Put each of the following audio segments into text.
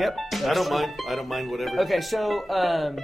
Yep. I don't mind. I don't mind whatever. Okay, so um,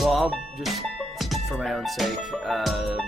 well, I'll just for my own sake, um,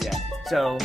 yeah. So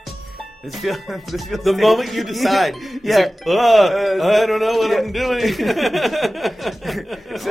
this feels this feels The moment you decide, yeah. like, "Ah, I don't know what yeah. I'm doing.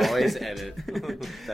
Always edit.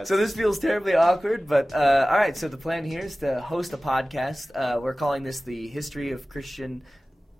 So this feels terribly awkward, but uh, all right. So the plan here is to host a podcast. Uh, we're calling this the history of Christian.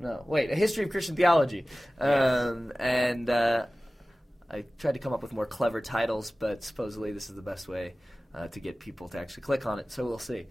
No, wait, a history of Christian theology. Um, and uh, I tried to come up with more clever titles, but supposedly this is the best way uh, to get people to actually click on it. So we'll see.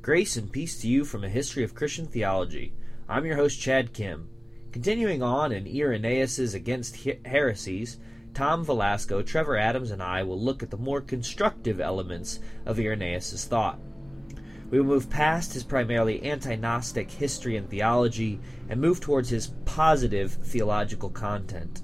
Grace and peace to you from a history of Christian theology. I'm your host, Chad Kim. Continuing on in Irenaeus's Against He- Heresies, Tom Velasco, Trevor Adams, and I will look at the more constructive elements of Irenaeus's thought. We will move past his primarily anti Gnostic history and theology and move towards his positive theological content.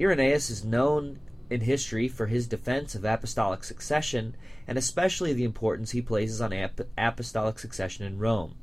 Irenaeus is known in history for his defense of apostolic succession and especially the importance he places on ap- apostolic succession in Rome.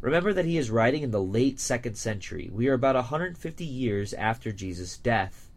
Remember that he is writing in the late 2nd century. We are about 150 years after Jesus' death.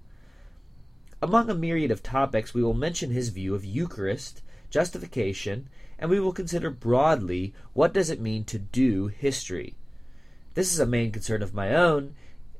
Among a myriad of topics, we will mention his view of Eucharist, justification, and we will consider broadly what does it mean to do history. This is a main concern of my own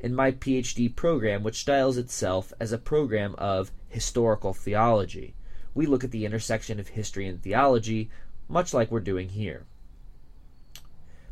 in my PhD program, which styles itself as a program of historical theology. We look at the intersection of history and theology, much like we're doing here.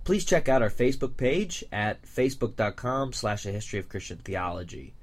Please check out our Facebook page at facebook.com slash a history of Christian theology.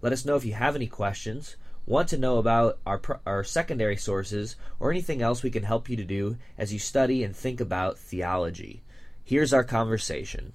Let us know if you have any questions, want to know about our, our secondary sources, or anything else we can help you to do as you study and think about theology. Here's our conversation.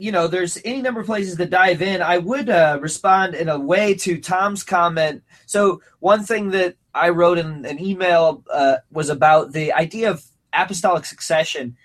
You know, there's any number of places to dive in. I would uh, respond in a way to Tom's comment. So, one thing that I wrote in an email uh, was about the idea of apostolic succession.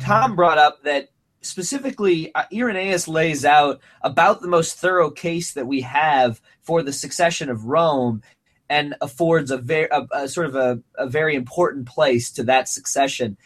Tom brought up that specifically uh, Irenaeus lays out about the most thorough case that we have for the succession of Rome and affords a very a, a sort of a, a very important place to that succession.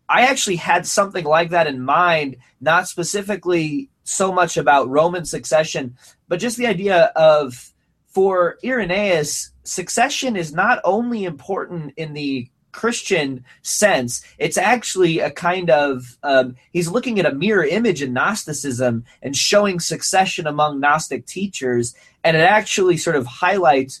I actually had something like that in mind, not specifically so much about Roman succession, but just the idea of for Irenaeus, succession is not only important in the Christian sense, it's actually a kind of, um, he's looking at a mirror image in Gnosticism and showing succession among Gnostic teachers. And it actually sort of highlights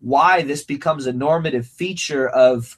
why this becomes a normative feature of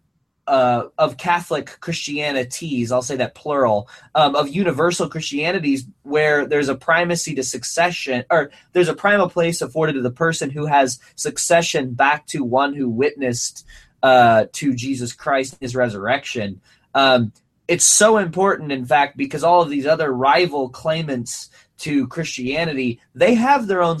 uh, of Catholic Christianities, I'll say that plural, um, of universal Christianities, where there's a primacy to succession, or there's a primal place afforded to the person who has succession back to one who witnessed uh, to Jesus Christ, his resurrection. Um, it's so important, in fact, because all of these other rival claimants to Christianity, they have their own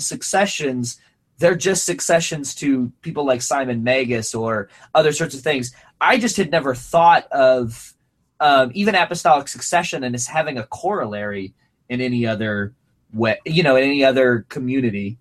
successions. They're just successions to people like Simon Magus or other sorts of things. I just had never thought of um, even apostolic succession and as having a corollary in any other way, you know, in any other community.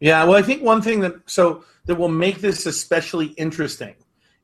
Yeah, well, I think one thing that so that will make this especially interesting.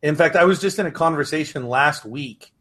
In fact, I was just in a conversation last week,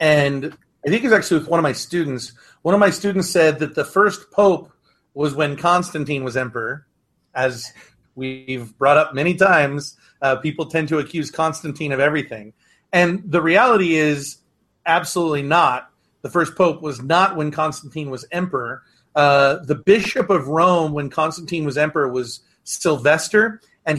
and I think it was actually with one of my students. One of my students said that the first pope was when Constantine was emperor, as we've brought up many times. Uh, people tend to accuse Constantine of everything, and the reality is absolutely not. The first pope was not when Constantine was emperor. Uh, the bishop of Rome, when Constantine was emperor, was Sylvester, and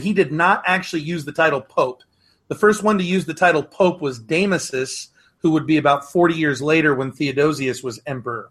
he did not actually use the title pope. The first one to use the title pope was Damasus, who would be about 40 years later when Theodosius was emperor.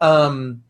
Um,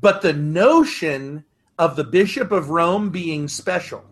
but the notion of the bishop of Rome being special,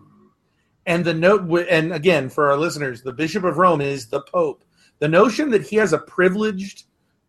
and the note, and again for our listeners, the bishop of Rome is the pope. The notion that he has a privileged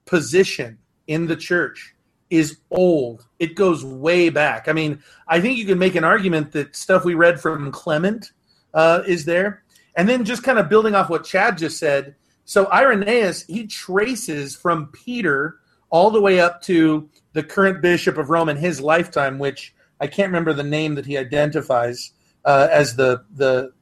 position in the church is old. It goes way back. I mean, I think you can make an argument that stuff we read from Clement uh, is there. And then just kind of building off what Chad just said. So Irenaeus, he traces from Peter all the way up to the current bishop of Rome in his lifetime, which I can't remember the name that he identifies uh, as the the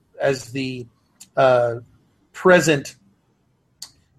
as the uh, present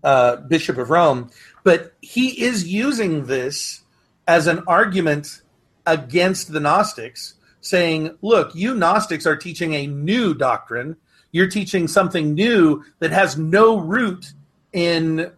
uh, bishop of Rome. But he is using this as an argument against the Gnostics, saying, look, you Gnostics are teaching a new doctrine. You're teaching something new that has no root in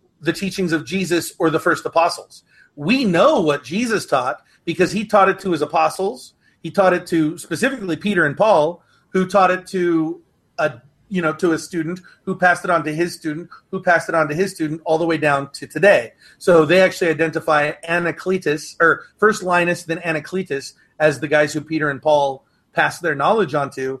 the teachings of Jesus or the first apostles. We know what Jesus taught because he taught it to his apostles. He taught it to specifically Peter and Paul, who taught it to a you know to a student who passed it on to his student who passed it on to his student all the way down to today so they actually identify anacletus or first linus then anacletus as the guys who peter and paul passed their knowledge on to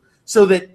so that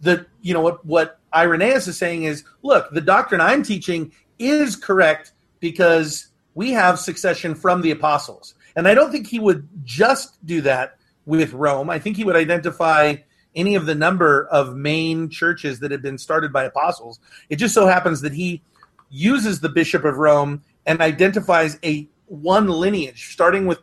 the you know what what irenaeus is saying is look the doctrine i'm teaching is correct because we have succession from the apostles and i don't think he would just do that with rome i think he would identify any of the number of main churches that had been started by apostles. It just so happens that he uses the bishop of Rome and identifies a one lineage, starting with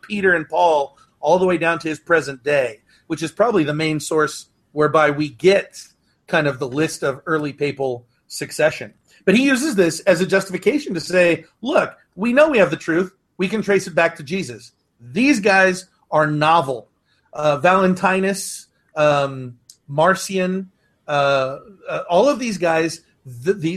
Peter and Paul all the way down to his present day, which is probably the main source whereby we get kind of the list of early papal succession. But he uses this as a justification to say, look, we know we have the truth. We can trace it back to Jesus. These guys are novel. Uh, Valentinus, um, Marcion, uh, uh, all of these guys, the, the,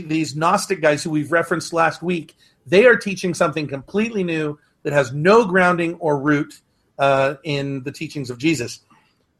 these Gnostic guys who we've referenced last week, they are teaching something completely new that has no grounding or root uh, in the teachings of Jesus.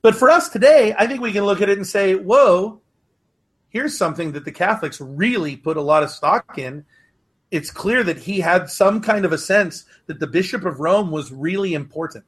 But for us today, I think we can look at it and say, whoa, here's something that the Catholics really put a lot of stock in. It's clear that he had some kind of a sense that the Bishop of Rome was really important.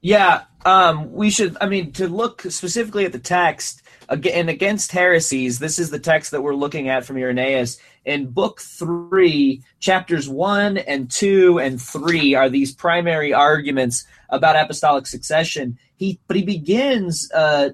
Yeah, um, we should. I mean, to look specifically at the text and against heresies, this is the text that we're looking at from Irenaeus in Book Three, chapters one and two and three are these primary arguments about apostolic succession. He, but he begins uh,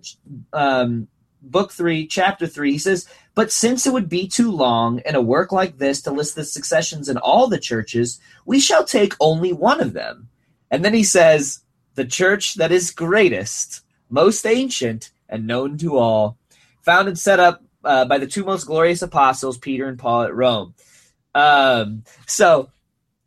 um, Book Three, Chapter Three. He says, "But since it would be too long in a work like this to list the successions in all the churches, we shall take only one of them." And then he says the church that is greatest, most ancient, and known to all, found and set up uh, by the two most glorious apostles, Peter and Paul at Rome. Um, so,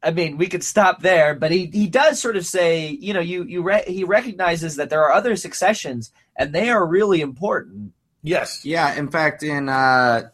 I mean, we could stop there, but he, he does sort of say, you know, you you re- he recognizes that there are other successions, and they are really important. Yes. Yeah. In fact, in uh,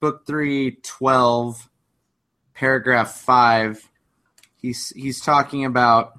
book three, twelve, paragraph five, he's he's talking about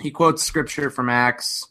he quotes scripture from Acts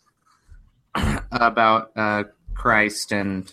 about uh, Christ and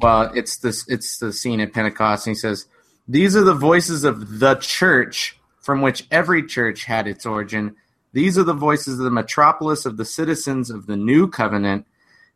well, it's this it's the scene at Pentecost, and he says, "These are the voices of the church from which every church had its origin. These are the voices of the metropolis of the citizens of the new covenant.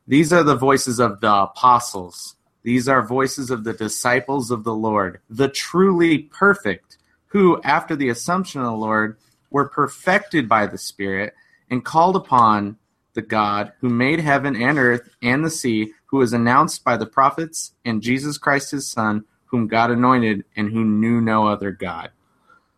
These are the voices of the apostles. These are voices of the disciples of the Lord, the truly perfect, who, after the assumption of the Lord, were perfected by the Spirit and called upon the God who made heaven and earth and the sea, who was announced by the prophets, and Jesus Christ his Son, whom God anointed and who knew no other God.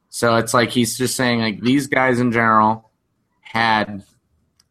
So it's like he's just saying, like, these guys in general had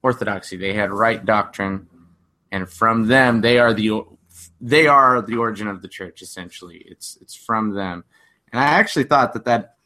orthodoxy, they had right doctrine, and from them, they are the they are the origin of the church essentially. It's it's from them. And i actually thought that that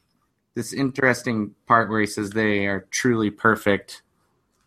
this interesting part where he says they are truly perfect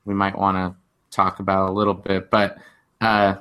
we might want to talk about a little bit. But uh,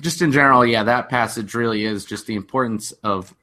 just in general yeah that passage really is just the importance of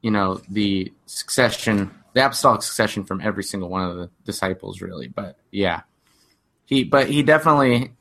you know the succession the apostolic succession from every single one of the disciples really. But yeah. He but he definitely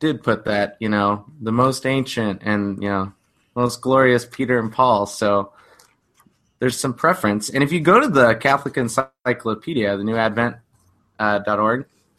did put that you know the most ancient and you know most glorious peter and paul so there's some preference. And if you go to the Catholic Encyclopedia, the New Advent uh,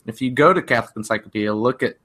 if you go to Catholic Encyclopedia, look at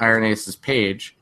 Irenaeus' page,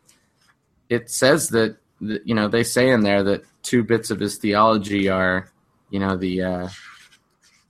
it says that, that you know they say in there that two bits of his theology are, you know, the uh,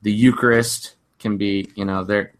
the Eucharist can be, you know, their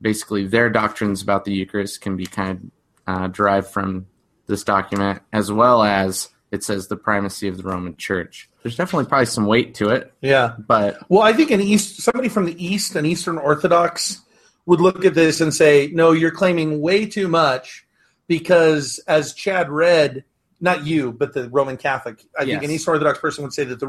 basically their doctrines about the Eucharist can be kind of uh, derived from this document, as well as it says the primacy of the Roman Church. There's definitely probably some weight to it. Yeah, but well, I think an East somebody from the East, an Eastern Orthodox, would look at this and say, "No, you're claiming way too much," because as Chad read, not you, but the Roman Catholic. I yes. think an Eastern Orthodox person would say that the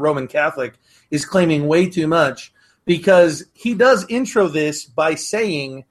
Roman Catholic is claiming way too much because he does intro this by saying,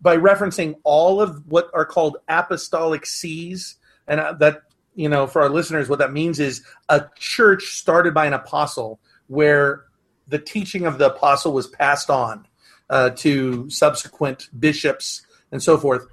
by referencing all of what are called apostolic sees, and uh, that you know for our listeners, what that means is a church started by an apostle where the teaching of the apostle was passed on uh, to subsequent bishops and so forth.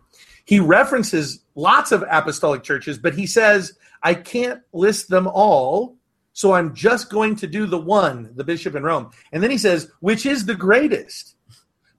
He references lots of apostolic churches, but he says, I can't list them all, so I'm just going to do the one, the bishop in Rome. And then he says, which is the greatest.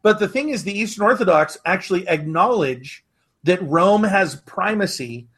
But the thing is, the Eastern Orthodox actually acknowledge that Rome has primacy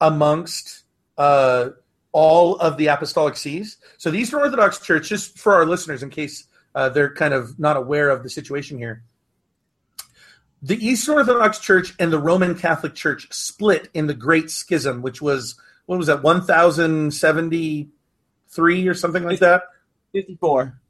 amongst uh, all of the apostolic sees. So the Eastern Orthodox Church, just for our listeners, in case uh, they're kind of not aware of the situation here, the Eastern Orthodox Church and the Roman Catholic Church split in the Great Schism, which was what was that, one thousand seventy three or something like that. Fifty four.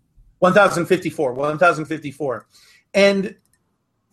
1054 1054 and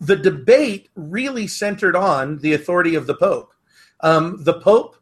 the debate really centered on the authority of the pope. Um, the pope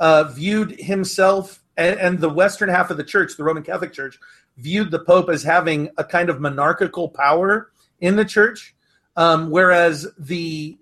uh, viewed himself and, and, the western half of the church the roman catholic church viewed the pope as having a kind of monarchical power in the church. Um, whereas the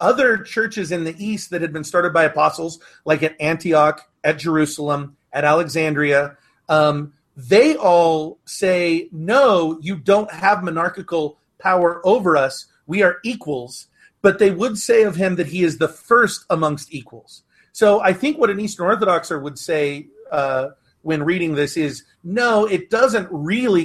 other churches in the east that had been started by apostles like at antioch at jerusalem at alexandria um, they all say, no, you don't have monarchical power over us. We are equals. But they would say of him that he is the first amongst equals. So I think what an Eastern Orthodoxer would say uh, when reading this is no, it doesn't really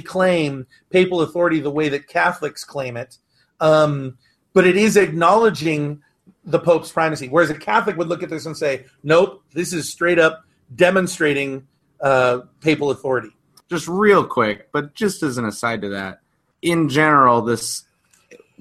claim papal authority the way that Catholics claim it, um, but it is acknowledging the Pope's primacy. Whereas a Catholic would look at this and say, nope, this is straight up demonstrating uh, papal authority. Just real quick, but just as an aside to that, in general, this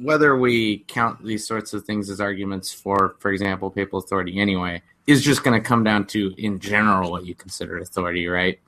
whether we count these sorts of things as arguments for, for example, papal authority anyway, is just going to come down to, in general, what you consider authority, right?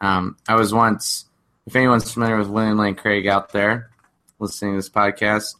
Um, I was once, if anyone's familiar with William Lane Craig out there listening to this podcast,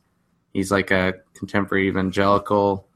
he's like a contemporary evangelical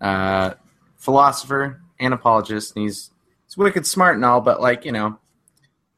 uh, philosopher and apologist, and he's he's wicked smart and all, but like you know,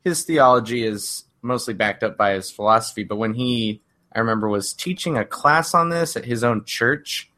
his theology is mostly backed up by his philosophy. But when he, I remember, was teaching a class on this at his own church.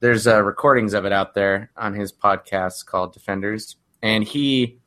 There's uh, recordings of it out there on his podcast called Defenders, and he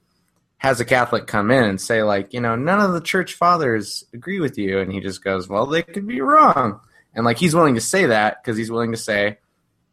has a Catholic come in and say like, you know, none of the church fathers agree with you, and he just goes, well, they could be wrong, and like he's willing to say that because he's willing to say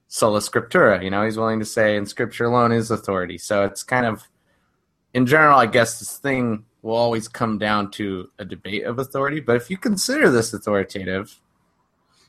sola scriptura, you know, he's willing to say in scripture alone is authority. So it's kind of in general, I guess this thing will always come down to a debate of authority. But if you consider this authoritative,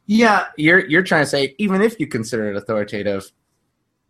yeah, you're you're trying to say even if you consider it authoritative,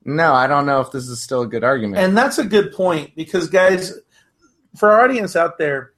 no, I don't know if this is still a good argument. And that's a good point because guys, for our audience out there,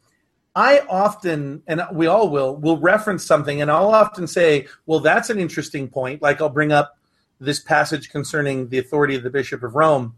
I often and we all will will reference something and I'll often say, well, that's an interesting point. Like I'll bring up this passage concerning the authority of the Bishop of Rome.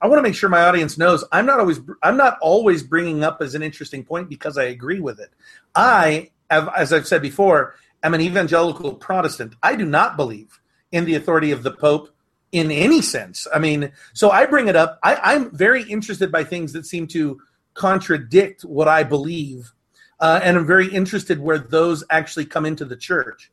I want to make sure my audience knows I'm not always I'm not always bringing up as an interesting point because I agree with it. I, have, as I've said before, am an evangelical Protestant. I do not believe in the authority of the Pope in any sense. I mean, so I bring it up. I, am very interested by things that seem to contradict what I believe, uh, and I'm very interested where those actually come into the church.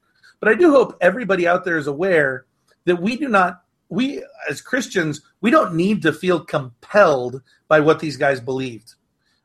But I do hope everybody out there is aware that we do not we as Christians, we don't need to feel compelled by what these guys believed.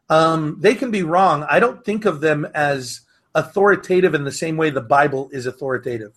Um, they can be wrong. I don't think of them as authoritative in the same way the Bible is authoritative.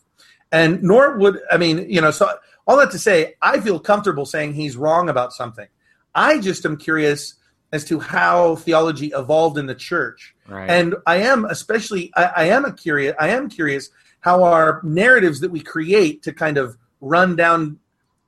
And nor would, I mean, you know, so all that to say, I feel comfortable saying he's wrong about something. I just am curious as to how theology evolved in the church. Right. And I am especially, I, I am a curious, I am curious how our narratives that we create to kind of run down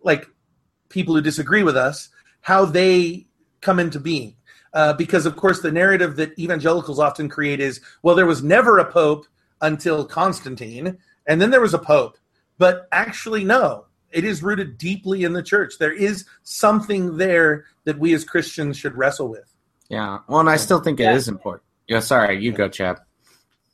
like people who disagree with us how they come into being. Uh, because of course the narrative that evangelicals often create is well there was never a pope until constantine and then there was a pope. But actually no. It is rooted deeply in the church. There is something there that we as christians should wrestle with. Yeah. Well and i still think it yeah. is important. Yeah sorry. You go chad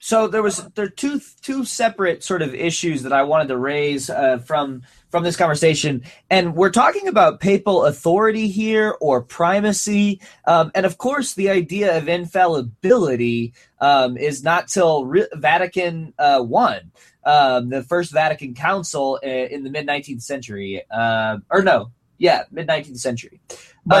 so there was there are two two separate sort of issues that I wanted to raise uh, from from this conversation, and we're talking about papal authority here or primacy, um, and of course the idea of infallibility um, is not till Re- Vatican uh, one, um, the first Vatican Council in, in the mid nineteenth century, uh, or no, yeah, mid nineteenth century. By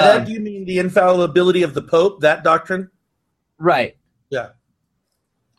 that, Um, do you mean the infallibility of the Pope? That doctrine? right. Yeah.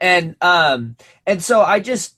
And um and so i just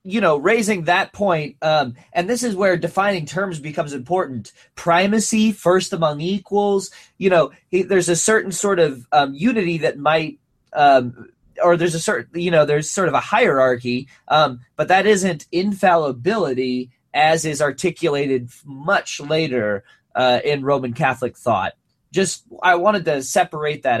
you know raising that point um and this is where defining terms becomes important. Primacy first among equals you know he, there's a certain sort of um, unity that might um or there's a certain you know there's sort of a hierarchy um but that isn't infallibility as is articulated much later uh, in roman catholic thought just i wanted to separate that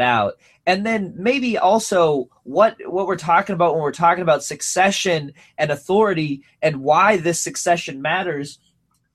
out. And then maybe also what what we're talking about when we're talking about succession and authority and why this succession matters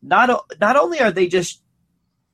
not not only are they just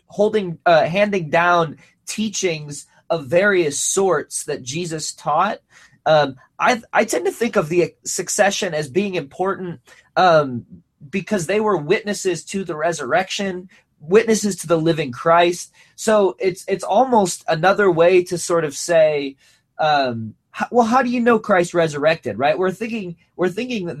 holding uh, handing down teachings of various sorts that Jesus taught um, I I tend to think of the succession as being important um, because they were witnesses to the resurrection witnesses to the living Christ so it's it's almost another way to sort of say, um, well, how do you know Christ resurrected? Right? We're thinking we're thinking that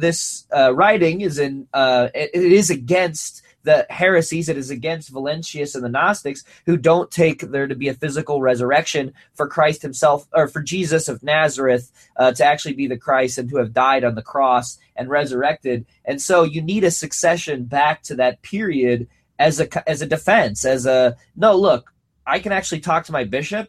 this uh, writing is in uh, it, it is against the heresies. It is against Valentinus and the Gnostics who don't take there to be a physical resurrection for Christ Himself or for Jesus of Nazareth uh, to actually be the Christ and to have died on the cross and resurrected. And so you need a succession back to that period as a as a defense as a no look i can actually talk to my bishop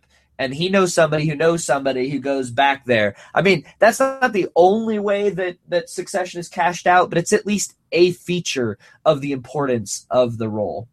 and he knows somebody who knows somebody who goes back there i mean that's not the only way that that succession is cashed out but it's at least a feature of the importance of the role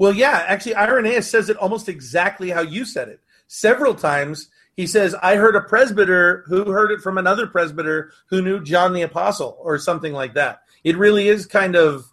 Well, yeah, actually, Irenaeus says it almost exactly how you said it. Several times he says, I heard a presbyter who heard it from another presbyter who knew John the Apostle, or something like that. It really is kind of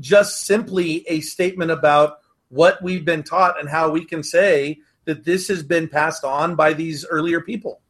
just simply a statement about what we've been taught and how we can say that this has been passed on by these earlier people.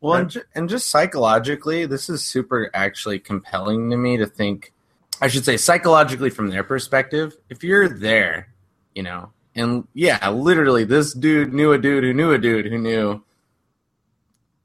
Well, and, ju- and just psychologically, this is super actually compelling to me to think. I should say psychologically from their perspective. If you're there, you know, and yeah, literally, this dude knew a dude who knew a dude who knew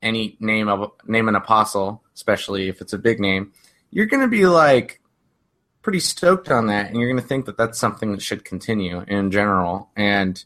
any name of name an apostle, especially if it's a big name. You're gonna be like pretty stoked on that, and you're gonna think that that's something that should continue in general. And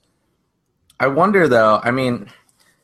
I wonder, though. I mean,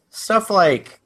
stuff like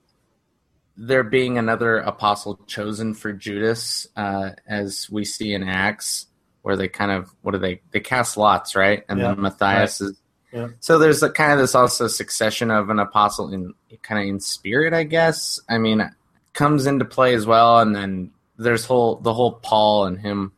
there being another apostle chosen for Judas, uh, as we see in Acts, where they kind of what do they they cast lots, right? And Yeah, then Matthias is. Yeah. So there's a kind of this also succession of an apostle in kind of in spirit, I guess. I mean, comes into play as well, and then there's whole the whole Paul and him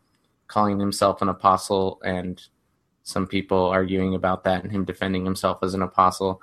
calling himself an apostle, and some people arguing about that, and him defending himself as an apostle.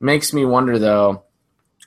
Makes me wonder, though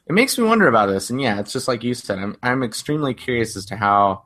it makes me wonder about this and yeah it's just like you said i'm i'm extremely curious as to how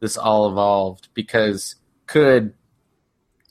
this all evolved because could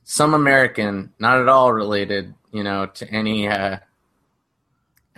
some american not at all related you know to any uh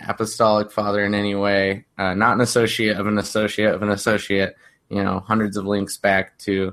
apostolic father in any way uh, not an associate of an associate of an associate you know hundreds of links back to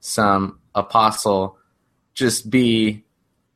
some apostle just be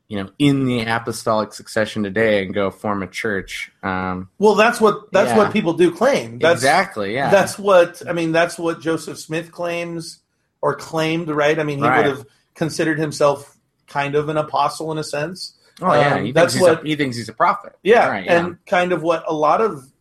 you know in the apostolic succession today and go form a church um Well, that's what that's Yeah. what people do claim. That's, exactly yeah That's what I mean. That's what Joseph Smith claims or claimed, right? I mean, he Right. would have considered himself kind of an apostle in a sense. Oh yeah, Um, he that's what- a, he thinks he's a prophet. Yeah, right. and kind of what a lot of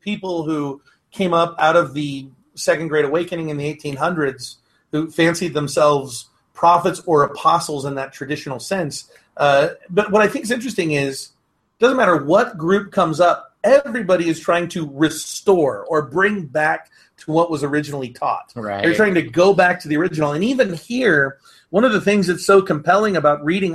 people who came up out of the Second Great Awakening in the 1800s, who fancied themselves prophets or apostles in that traditional sense. Uh, but what I think is interesting is, doesn't matter what group comes up, everybody is trying to restore or bring back to what was originally taught. right. They're trying to go back to the original. And even here, one of the things that's so compelling about reading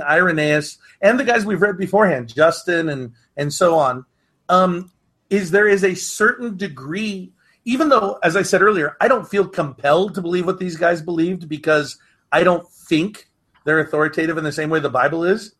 Irenaeus and the guys we've read beforehand, Justin and and so on, um, is there is a certain degree, even though, as I said earlier, I don't feel compelled to believe what these guys believed because I don't think they're authoritative in the same way the Bible is.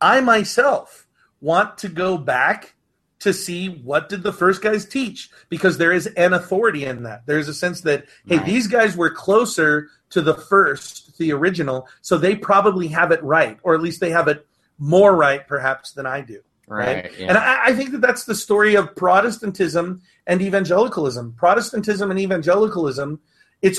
I myself want to go back to see what did the first guys teach because there is an authority in that. There's a sense that hey, Right. these guys were closer to the first, the original, so they probably have it right, or at least they have it more right, perhaps, than I do. Right. Yeah. And I, I think that that's the story of Protestantism and evangelicalism. Protestantism and evangelicalism, its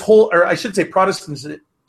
whole, or I should say,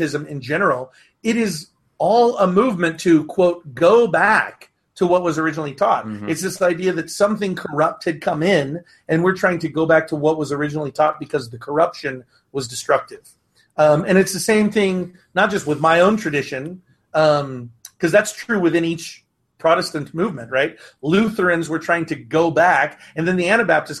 Protestantism in general, it is all a movement to quote go back to what was originally taught. Mhm. It's this idea that something corrupt had come in, and we're trying to go back to what was originally taught because the corruption was destructive. Um, and it's the same thing, not just with my own tradition, because that's true within each Protestant movement, right? Lutherans were trying to go back, and then the Anabaptists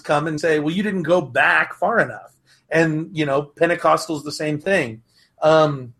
come and say, "Well, you didn't go back far enough." And you know, Pentecostals the same thing. Um,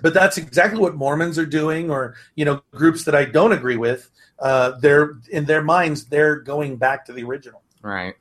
but that's exactly what Mormons are doing, or you know, groups that I don't agree with. Uh, they're in their minds, they're going back to the original. right.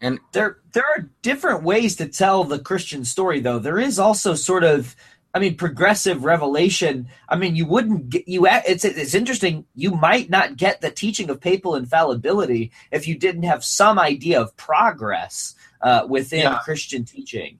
And there there are different ways to tell the Christian story though. There is also sort of I mean progressive revelation. I mean you wouldn't get you it's it's interesting you might not get the teaching of papal infallibility if you didn't have some idea of progress uh, within Yeah. Christian teaching.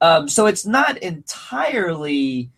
Um, so it's not entirely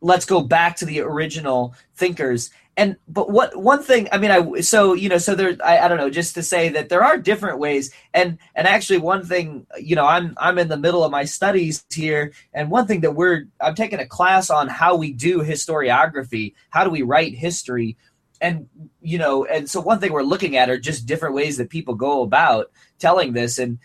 let's go back to the original thinkers. And but what one thing i mean i so you know so there I, I don't know just to say that there are different ways. And and actually one thing you know i'm i'm in the middle of my studies here. And one thing that we're i'm taking a class on how we do historiography. How do we write history? And you know and so one thing we're looking at are just different ways that people go about telling this. And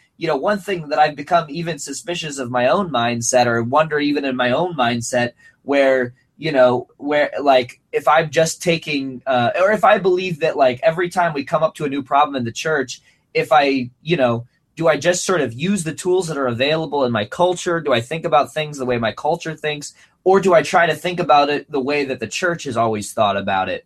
you know one thing that i've become even suspicious of my own mindset or wonder even in my own mindset where you know where like if i'm just taking uh, or if i believe that like every time we come up to a new problem in the church if i you know do i just sort of use the tools that are available in my culture? Do i think about things the way my culture thinks? Or do i try to think about it the way that the church has always thought about it?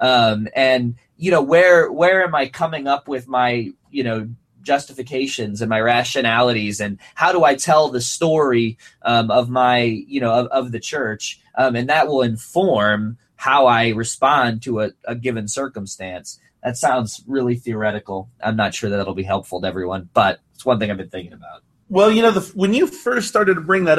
Um, and you know where where am i coming up with my you know justifications and my rationalities and how do i tell the story um, of my you know of, of the church um, and that will inform how i respond to a, a given circumstance. That sounds really theoretical. I'm not sure that that'll be helpful to everyone but it's one thing i've been thinking about. Well, you know, the, when you first started to bring that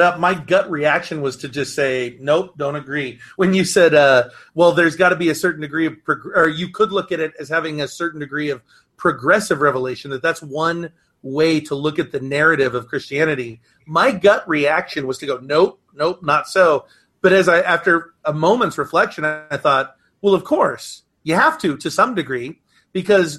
up, my gut reaction was to just say, "Nope, don't agree." When you said, uh, "Well, there's got to be a certain degree of," prog- or you could look at it as having a certain degree of progressive revelation. That that's one way to look at the narrative of Christianity. My gut reaction was to go, "Nope, nope, not so." But as I, after a moment's reflection, I, thought, "Well, of course, you have to to some degree because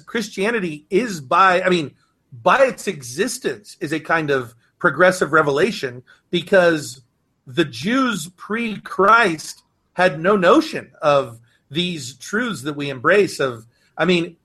Christianity is by, I mean." by its existence is a kind of progressive revelation because the Jews pre Christ had no notion of these truths that we embrace of I mean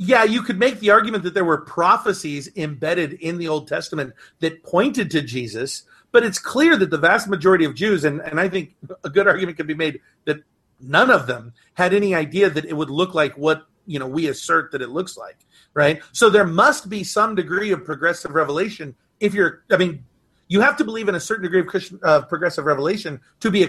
yeah you could make the argument that there were prophecies embedded in the Old Testament that pointed to Jesus but it's clear that the vast majority of Jews and and I think a good argument could be made that none of them had any idea that it would look like what you know we assert that it looks like right so there must be some degree of progressive revelation if you're i mean you have to believe in a certain degree of Christian, uh, progressive revelation to be a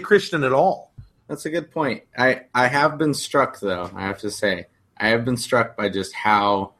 christian at all That's a good point. I, I have been struck though, I have to say. I have been struck by just how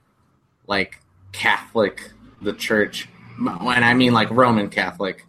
like Catholic the church when I mean like Roman Catholic,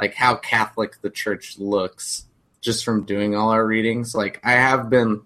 like how Catholic the church looks just from doing all our readings. Like I have been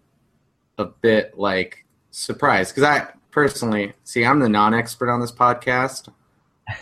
a bit like surprised because I personally see I'm the non-expert on this podcast.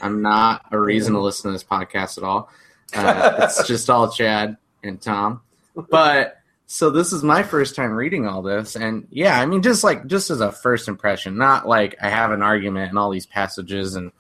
I'm not a reason to listen to this podcast at all. Uh, it's just all Chad and Tom. But so this is my first time reading all this, and yeah, I mean, just like just as a first impression, not like I have an argument and all these passages and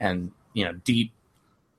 and you know deep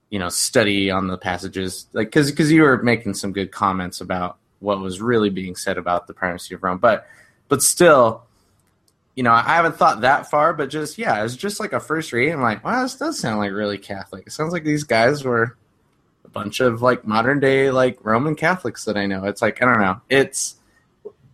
you know study on the passages, like because because you were making some good comments about what was really being said about the primacy of Rome, but but still, you know, I haven't thought that far, but just yeah, it's just like a first read. I'm like, wow, this does sound like really Catholic. It sounds like these guys were a bunch of like modern day like Roman Catholics that I know. It's like I don't know. It's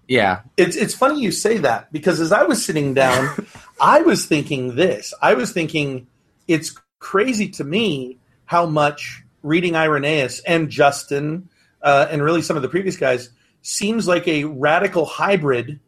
yeah, it's it's funny you say that because as i was sitting down i was thinking this i was thinking it's crazy to me how much reading irenaeus and justin uh, and really some of the previous guys seems like a radical hybrid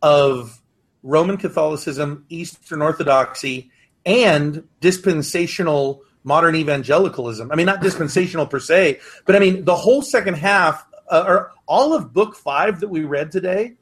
of Roman Catholicism, Eastern Orthodoxy, and dispensational modern evangelicalism. I mean, not dispensational per se, but I mean, the whole second half, uh, or all of book five that we read today,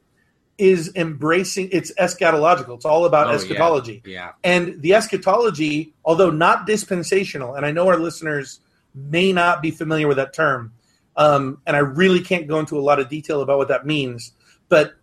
is embracing it's eschatological. It's all about Oh, eschatology. Yeah. yeah. And the eschatology, although not dispensational, and I know our listeners may not be familiar with that term, um, and I really can't go into a lot of detail about what that means. But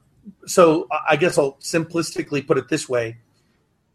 so I- I guess I'll simplistically put it this way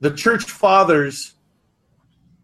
the church fathers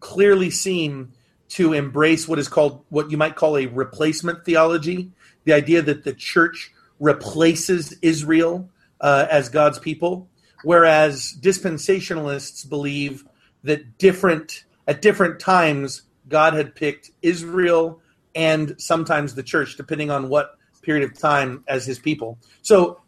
clearly seem to embrace what is called what you might call a replacement theology the idea that the church replaces Israel uh, as God's people, whereas dispensationalists believe that different at different times God had picked Israel and sometimes the church, depending on what period of time as His people. So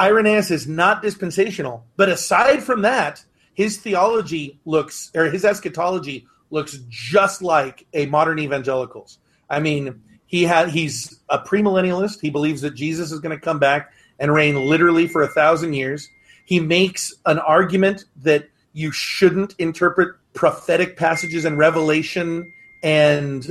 Irenaeus is not dispensational, but aside from that, his theology looks or his eschatology looks just like a modern evangelicals. I mean, he had he's a premillennialist. He believes that Jesus is going to come back and reign literally for a thousand years. He makes an argument that you shouldn't interpret prophetic passages in Revelation and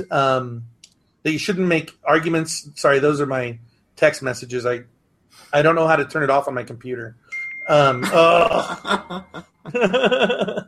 um, that you shouldn't make arguments. Sorry, those are my text messages. I I don't know how to turn it off on my computer. Um, ugh.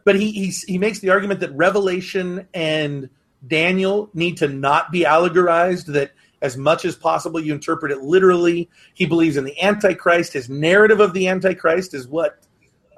but he, he he makes the argument that Revelation and Daniel need to not be allegorized. That as much as possible you interpret it literally. He believes in the Antichrist. His narrative of the Antichrist is what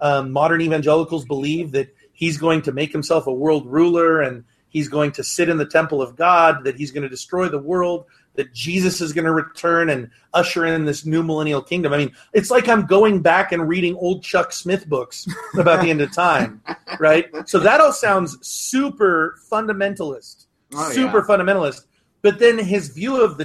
um, modern evangelicals believe that he's going to make himself a world ruler and he's going to sit in the temple of God. That he's going to destroy the world. That Jesus is going to return and usher in this new millennial kingdom. I mean, it's like I'm going back and reading old Chuck Smith books about the end of time, right? So that all sounds super fundamentalist, Oh, super yeah. fundamentalist. But then his view of the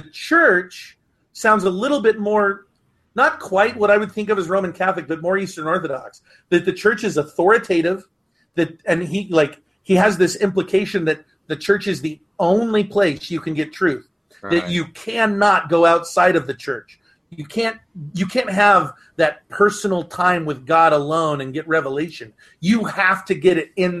church sounds a little bit more, not quite what I would think of as Roman Catholic, but more Eastern Orthodox. That the church is authoritative, that and he like he has this implication that the church is the only place you can get truth Right. that you cannot go outside of the church. You can't you can't have that personal time with God alone and get revelation. You have to get it in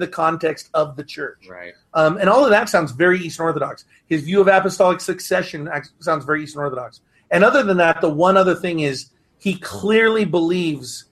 the context of the church. Right. Um, and all of that sounds very Eastern Orthodox. His view of apostolic succession sounds very Eastern Orthodox. And other than that, the one other thing is he clearly believes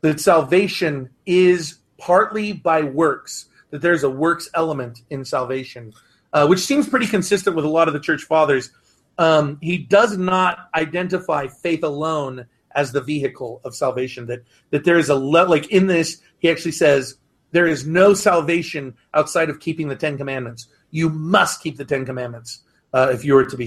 that salvation is partly by works, that there's a works element in salvation, uh, which seems pretty consistent with a lot of the church fathers. Um, he does not identify faith alone as the vehicle of salvation. That that there is a le- like in this, he actually says there is no salvation outside of keeping the Ten Commandments. You must keep the Ten Commandments uh, if you are to be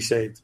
saved.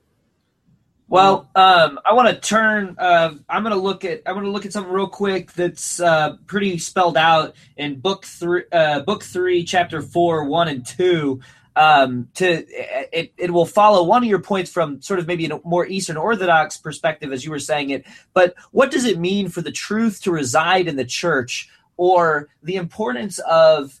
Well, um, I want to turn. Uh, I'm going to look at. I'm going to look at something real quick that's uh, pretty spelled out in book three, uh, book three, chapter four, one and two. Um, to it, it will follow one of your points from sort of maybe a more Eastern Orthodox perspective, as you were saying it. But what does it mean for the truth to reside in the church, or the importance of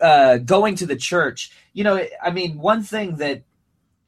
uh, going to the church? You know, I mean, one thing that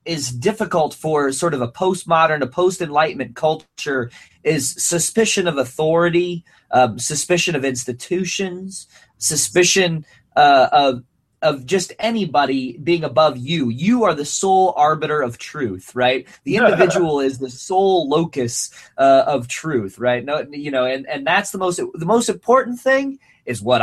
is difficult for sort of a postmodern, a post enlightenment culture is suspicion of authority, um, suspicion of institutions, suspicion uh, of of just anybody being above you. You are the sole arbiter of truth, right? The individual is the sole locus uh, of truth, right? No, you know, and and that's the most the most important thing is what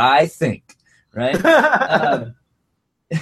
I think, right? Um,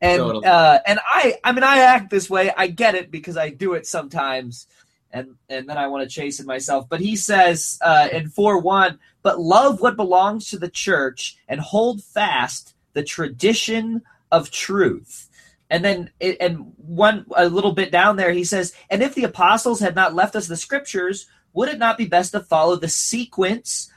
and Totally. uh, and I I mean I act this way. I get it because I do it sometimes, and and then I want to chase it myself. But he says uh, in four one, but love what belongs to the church and hold fast the tradition of truth. And then it, and one a little bit down there he says, and if the apostles had not left us the scriptures, would it not be best to follow the sequence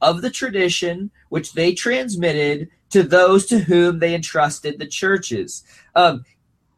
of the tradition which they transmitted to those to whom they entrusted the churches. Um,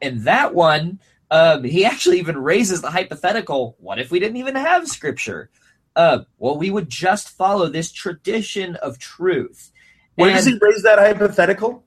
and that one, um, he actually even raises the hypothetical what if we didn't even have scripture? Uh, well, we would just follow this tradition of truth. Where does he raise that hypothetical?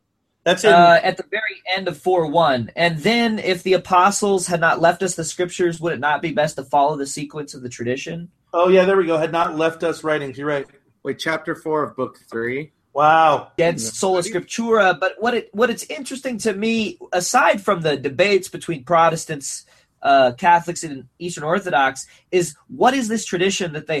That's in. uh, at the very end of 4 1. And then, if the apostles had not left us the scriptures, would it not be best to follow the sequence of the tradition? oh yeah, there we go. Had not left us writings. You're right. Wait, chapter four of book three. Wow. against sola scriptura. But what it what it's interesting to me, aside from the debates between Protestants, uh, Catholics, and Eastern Orthodox, is what is this tradition that they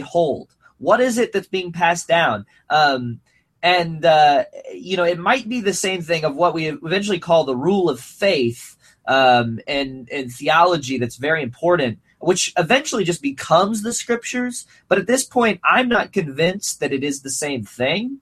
hold? What is it that's being passed down? Um, and uh, you know, it might be the same thing of what we eventually call the rule of faith um, and and theology. That's very important. Which eventually just becomes the scriptures, but at this point, I'm not convinced that it is the same thing.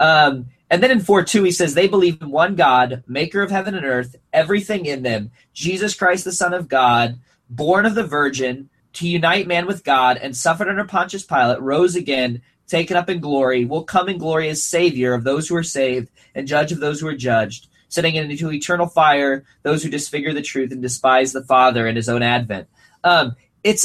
Um, and then in 4 2, he says, They believe in one God, maker of heaven and earth, everything in them, Jesus Christ, the Son of God, born of the Virgin, to unite man with God, and suffered under Pontius Pilate, rose again, taken up in glory, will come in glory as Savior of those who are saved, and judge of those who are judged, sending into eternal fire those who disfigure the truth and despise the Father in his own advent. Um, it's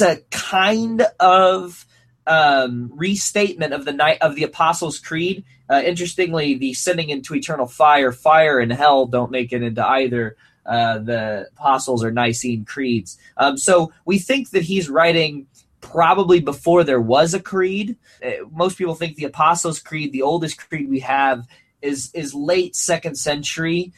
a kind of um, restatement of the night of the Apostles' Creed. Uh, interestingly, the sending into eternal fire, fire and hell don't make it into either uh, the Apostles or Nicene creeds. Um, so we think that he's writing probably before there was a creed. Uh, most people think the Apostles' Creed, the oldest creed we have, is is late second century.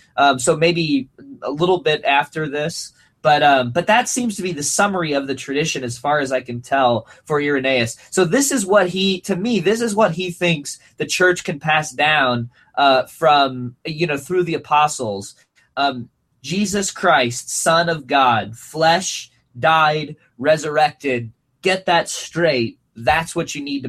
Um, so maybe a little bit after this. But um, but that seems to be the summary of the tradition, as far as I can tell, for Irenaeus. So this is what he, to me, this is what he thinks the church can pass down uh, from you know through the apostles. Um, Jesus Christ, Son of God, flesh, died, resurrected. Get that straight. That's what you need to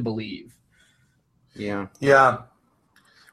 believe. Yeah. Yeah.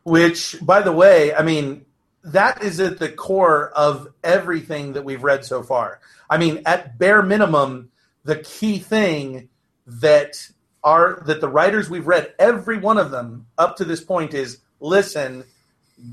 Which, by the way, I mean, that is at the core of everything that we've read so far. I mean, at bare minimum, the key thing that are that the writers we've read, every one of them up to this point is listen,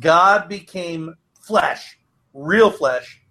God became flesh, real flesh.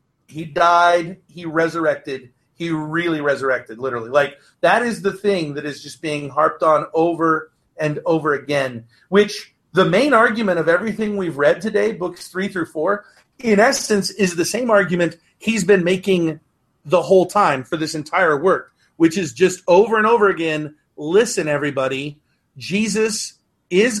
He died, he resurrected, he really resurrected, literally. Like that is the thing that is just being harped on over and over again, which the main argument of everything we've read today, books three through four, in essence, is the same argument he's been making the whole time for this entire work, which is just over and over again listen, everybody, Jesus is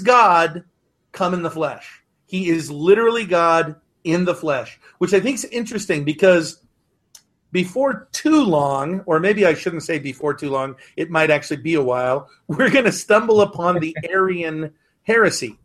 God come in the flesh. He is literally God in the flesh, which I think is interesting because before too long, or maybe I shouldn't say before too long, it might actually be a while, we're going to stumble upon the Arian heresy.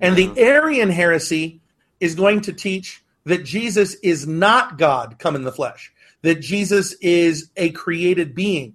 And the Arian heresy is going to teach that Jesus is not God come in the flesh, that Jesus is a created being.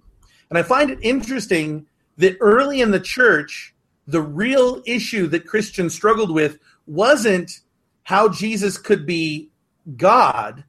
And I find it interesting that early in the church, the real issue that Christians struggled with wasn't how Jesus could be God,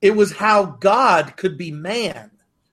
it was how God could be man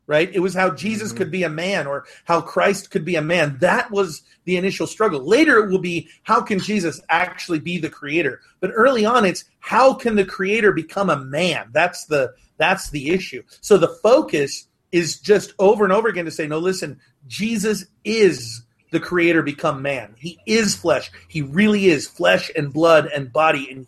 right? It was how Jesus mm-hmm. could be a man or how Christ could be a man. That was the initial struggle. Later, it will be how can Jesus actually be the creator? But early on, it's how can the creator become a man? That's the that's the issue. So the focus is just over and over again to say, no, listen, Jesus is the creator become man. He is flesh. He really is flesh and blood and body and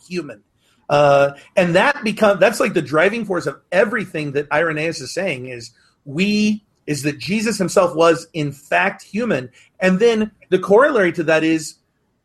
human. Uh, and that become that's like the driving force of everything that Irenaeus is saying is we is that Jesus himself was in fact human. And then the corollary to that is,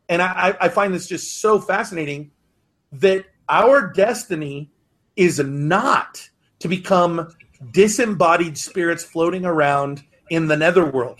and I, I find this just so fascinating, that our destiny is not to become disembodied spirits floating around in the netherworld.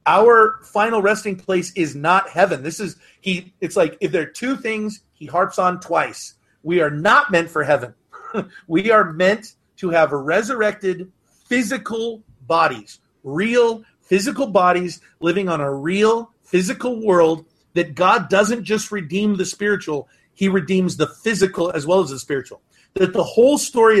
Our final resting place is not heaven. This is he it's like if there are two things he harps on twice. We are not meant for heaven. we are meant to have resurrected physical bodies, real physical bodies living on a real physical world that God doesn't just redeem the spiritual, he redeems the physical as well as the spiritual. That the whole story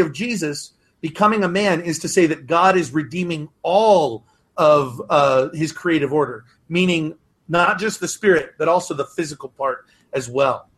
of Jesus becoming a man is to say that God is redeeming all of uh, his creative order, meaning not just the spirit, but also the physical part as well,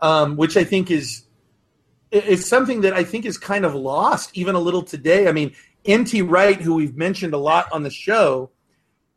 um, which I think is it's something that I think is kind of lost even a little today. I mean, N.T. Wright, who we've mentioned a lot on the show,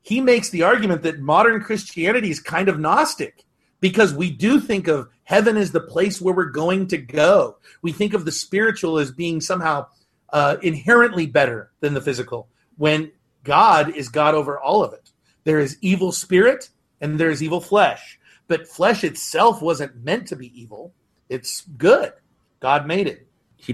he makes the argument that modern Christianity is kind of Gnostic because we do think of heaven as the place where we're going to go. We think of the spiritual as being somehow uh, inherently better than the physical when God is God over all of it. There is evil spirit and there's evil flesh. But flesh itself wasn't meant to be evil. It's good. God made it. He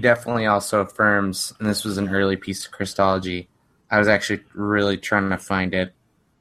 definitely also affirms, and this was an early piece of Christology. I was actually really trying to find it.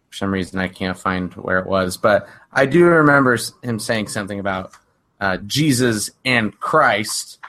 For some reason, I can't find where it was, but I do remember him saying something about uh, Jesus and Christ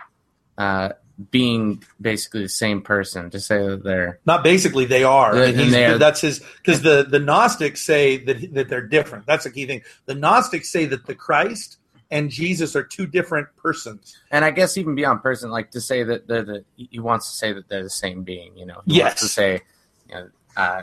uh, being basically the same person. To say that they're Not basically, they are. And and they are- that's his because the the Gnostics say that that they're different. That's the key thing. The Gnostics say that the Christ and Jesus are two different persons. and I guess even beyond person, like to say that they're the he wants to say that they're the same being. You know, he Yes. wants to say, you know, uh,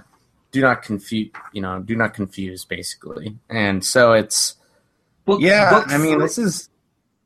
do not confuse. You know, do not confuse, basically. And so it's Book, yeah. book I mean, three- this is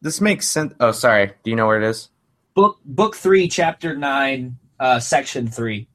this makes sense. Oh, sorry. Do you know where it is? book book three, chapter nine, uh, section three.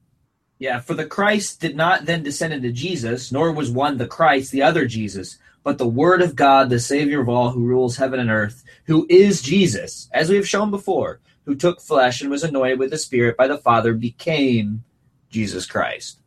Yeah, for the Christ did not then descend into Jesus, nor was one the Christ, the other Jesus, but the Word of God, the Savior of all, who rules heaven and earth, who is Jesus, as we have shown before, who took flesh and was anointed with the Spirit by the Father, became Jesus Christ.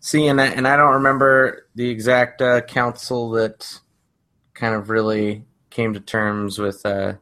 See, and I, and I don't remember the exact uh, council that kind of really came to terms with uh,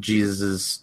Jesus's,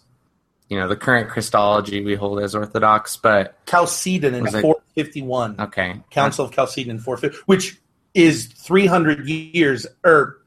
you know, the current Christology we hold as Orthodox. But Chalcedon in 451. okay, Council of Chalcedon in 450, which is 300 years, or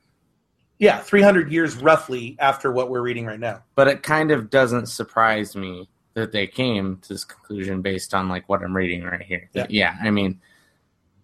yeah, 300 years roughly after what we're reading right now. but it kind of doesn't surprise me that they came to this conclusion based on like what I'm reading right here. Yeah. I mean,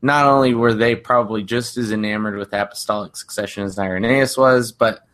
not only were they probably just as enamored with apostolic succession as Irenaeus was, but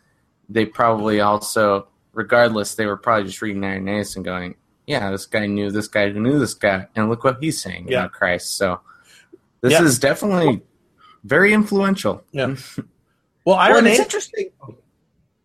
they probably also, regardless, they were probably just reading Irenaeus and going, "Yeah, this guy knew this guy who knew this guy, and look what he's saying Yeah. about Christ." So this Yeah. is definitely very influential. Yeah. Well, Well, it's Irenaeus, interesting.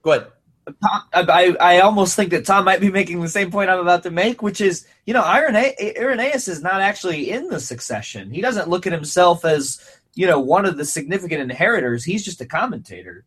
go ahead. Tom, I, I almost think that Tom might be making the same point I'm about to make, which is, you know, Irenaeus is not actually in the succession. He doesn't look at himself as, you know, one of the significant inheritors. He's just a commentator.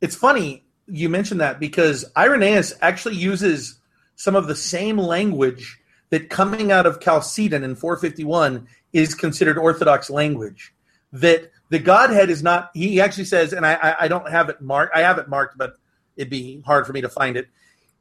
It's funny you mentioned that because Irenaeus actually uses some of the same language that coming out of Chalcedon in 451 is considered Orthodox language. That the Godhead is not. He actually says, and I, I, don't have it marked. I have it marked, but it'd be hard for me to find it.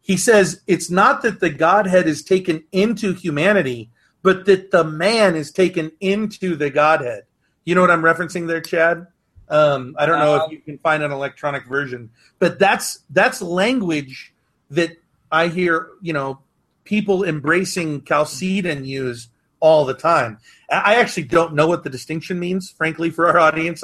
He says it's not that the Godhead is taken into humanity, but that the man is taken into the Godhead. You know what I'm referencing there, Chad? Um, I don't know Um, if you can find an electronic version, but that's that's language that I hear. You know, people embracing Chalcedon use all the time. I I actually don't know what the distinction means, frankly, for our audience.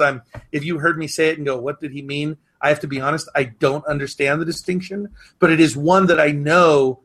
I'm if you heard me say it and go, "What did he mean?" I have to be honest, I don't understand the distinction, but it is one that I know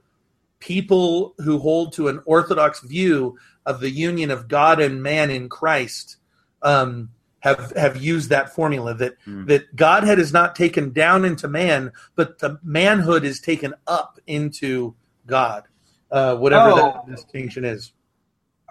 people who hold to an orthodox view of the union of God and man in Christ um, have have used that formula that Hmm. that Godhead is not taken down into man, but the manhood is taken up into God. Uh, whatever Oh. that distinction is.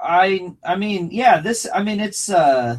I I mean, yeah, this I mean it's uh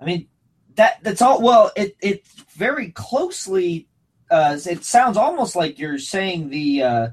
I mean that that's all well it it very closely uh it sounds almost like you're saying the uh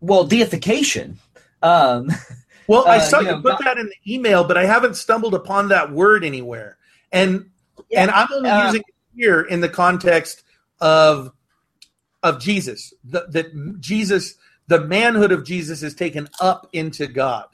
well deification. Um Well, I Uh, saw you you, know, put God- that in the email, but I haven't stumbled upon that word anywhere. And Yeah, and I'm only uh, using it here in the context of of Jesus. The, that Jesus, the manhood of Jesus, is taken up into God.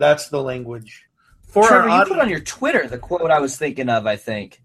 That's the language. For Trevor, our you put on your Twitter the quote I was thinking of, I think.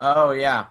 Oh yeah,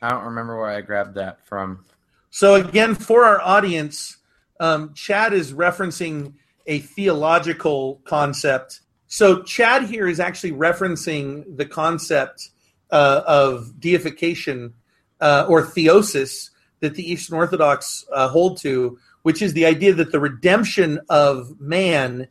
I don't remember where I grabbed that from. So again, for our audience, um, Chad is referencing a theological concept. So Chad here is actually referencing the concept uh, of deification uh, or theosis that the Eastern Orthodox uh, hold to, which is the idea that the redemption of man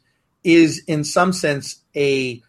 is, in some sense, a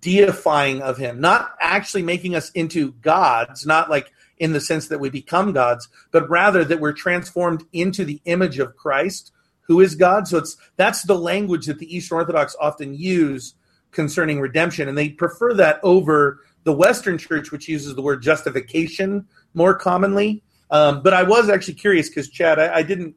deifying of him, not actually making us into gods, not like in the sense that we become gods, but rather that we're transformed into the image of Christ, who is God. So it's that's the language that the Eastern Orthodox often use concerning redemption, and they prefer that over the Western Church, which uses the word justification more commonly. Um, but I was actually curious because Chad, I, I didn't,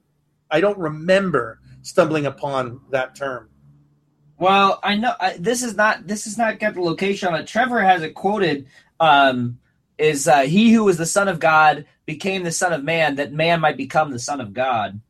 I don't remember stumbling upon that term. Well, I know I, this is not this is not got the location on it. Trevor has it quoted. um, is uh, he who was the Son of God became the Son of Man, that man might become the Son of God.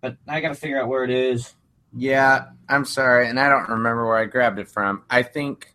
But I got to figure out where it is. Yeah, I'm sorry, and I don't remember where I grabbed it from. I think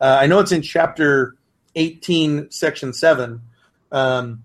Uh, I know it's in chapter 18, section 7. Um,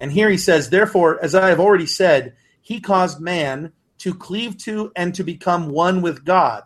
and here he says, Therefore, as I have already said, he caused man to cleave to and to become one with God.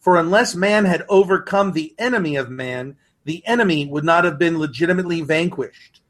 For unless man had overcome the enemy of man, the enemy would not have been legitimately vanquished.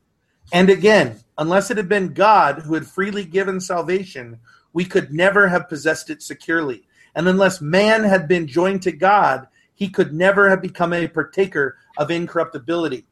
And again, unless it had been God who had freely given salvation, we could never have possessed it securely. And unless man had been joined to God, he could never have become a partaker of incorruptibility.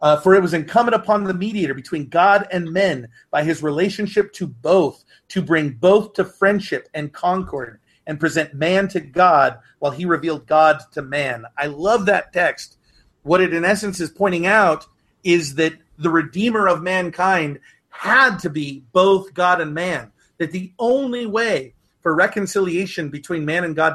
Uh, for it was incumbent upon the mediator between God and men by his relationship to both to bring both to friendship and concord and present man to God while he revealed God to man. I love that text. What it in essence is pointing out is that the redeemer of mankind had to be both God and man. That the only way for reconciliation between man and God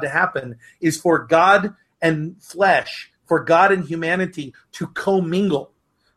to happen is for God and flesh, for God and humanity to commingle.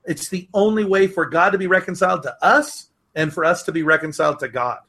It's the only way for God to be reconciled to us and for us to be reconciled to God.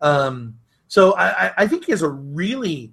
Um, so I, I think he has a really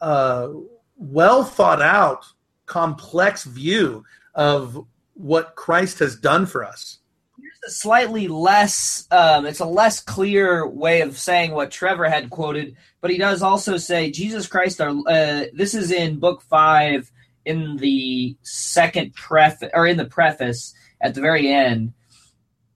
uh, well thought out, complex view of what Christ has done for us. Here's a slightly less, um, it's a less clear way of saying what Trevor had quoted, but he does also say Jesus Christ. Our uh, this is in Book Five in the second preface or in the preface at the very end.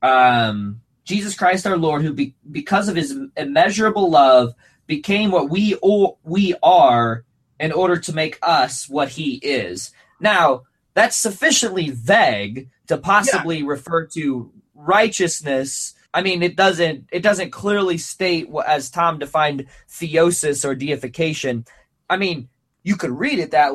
Um, Jesus Christ, our Lord, who be, because of His immeasurable love became what we o- we are in order to make us what He is. Now that's sufficiently vague to possibly yeah. refer to righteousness i mean it doesn't it doesn't clearly state what, as tom defined theosis or deification i mean you could read it that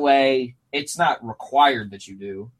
way it's not required that you do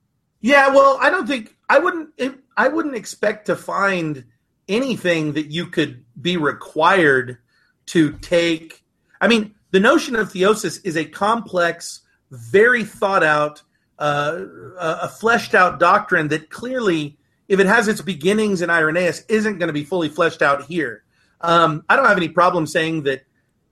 yeah well i don't think i wouldn't i wouldn't expect to find anything that you could be required to take i mean the notion of theosis is a complex very thought out uh, a fleshed out doctrine that clearly, if it has its beginnings in Irenaeus, isn't going to be fully fleshed out here. Um, I don't have any problem saying that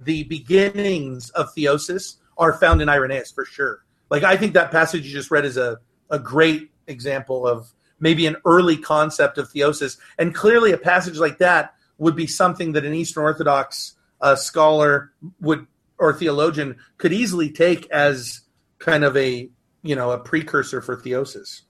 the beginnings of theosis are found in Irenaeus for sure. Like I think that passage you just read is a, a great example of maybe an early concept of theosis, and clearly a passage like that would be something that an Eastern Orthodox uh, scholar would or theologian could easily take as kind of a you know a precursor for theosis.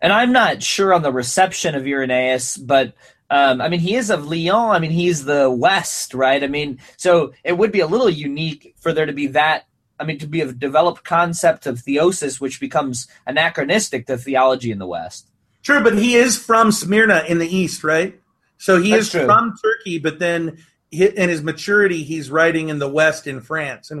And I'm not sure on the reception of Irenaeus, but um, I mean, he is of Lyon. I mean, he's the West, right? I mean, so it would be a little unique for there to be that. I mean, to be a developed concept of theosis, which becomes anachronistic to theology in the West. Sure, but he is from Smyrna in the East, right? So he That's is true. from Turkey, but then in his maturity, he's writing in the West in France, in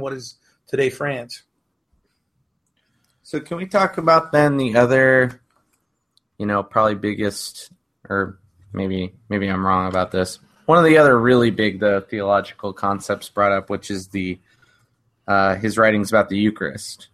what is today France. So can we talk about then the other, you know, probably biggest, or maybe maybe I'm wrong about this. One of the other really big the theological concepts brought up, which is the uh, his writings about the Eucharist.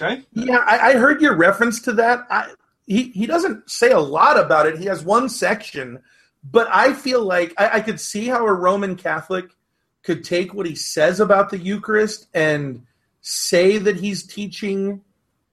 Okay. Yeah, I, I heard your reference to that. I, he he doesn't say a lot about it. He has one section, but I feel like I, I could see how a Roman Catholic could take what he says about the Eucharist and say that he's teaching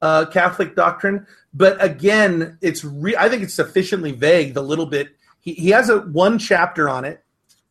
uh, Catholic doctrine, but again, it's re- I think it's sufficiently vague. The little bit he, he has a one chapter on it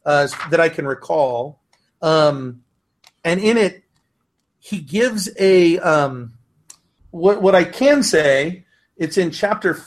uh, that I can recall, um, and in it he gives a um, what what I can say. It's in chapter.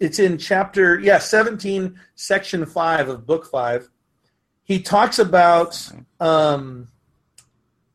It's in chapter yeah seventeen, section five of book five. He talks about um,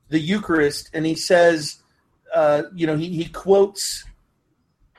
the Eucharist, and he says, uh, you know, he, he quotes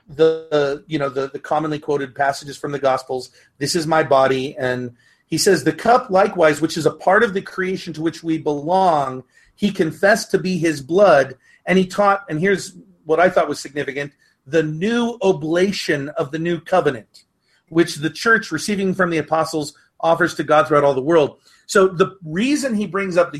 the uh, you know the, the commonly quoted passages from the Gospels. This is my body, and he says the cup likewise, which is a part of the creation to which we belong. He confessed to be his blood, and he taught. And here's what I thought was significant: the new oblation of the new covenant, which the church, receiving from the apostles, offers to God throughout all the world. So the reason he brings up the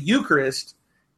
Eucharist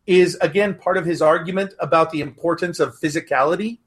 is again part of his argument about the importance of physicality.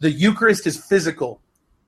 The Eucharist is physical.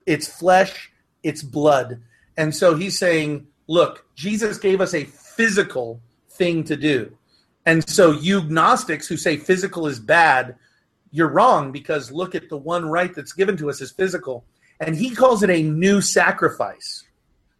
it's flesh, it's blood. And so he's saying, look, Jesus gave us a physical thing to do. And so you Gnostics who say physical is bad, you're wrong because look at the one rite that's given to us is physical. And he calls it a new sacrifice.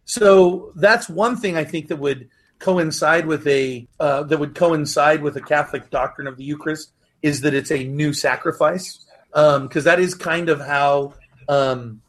So that's one thing I think that would coincide with a uh, that would coincide with a Catholic doctrine of the Eucharist is that it's a new sacrifice because um, that is kind of how um,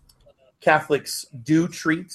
Catholics do treat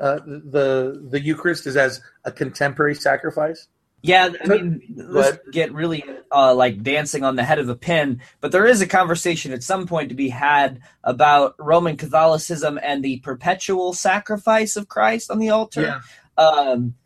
uh, the the Eucharist is as a contemporary sacrifice. Yeah, I mean, let's get really uh, like dancing on the head of a pin, but there is a conversation at some point to be had about Roman Catholicism and the perpetual sacrifice of Christ on the altar. Yeah. Um,